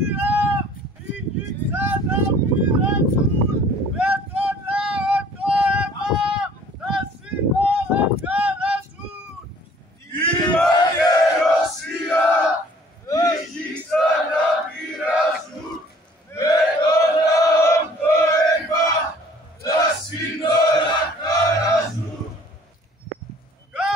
Yeah.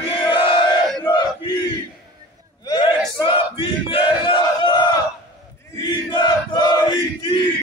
μία εντροπή έξω από την Ελλάδα.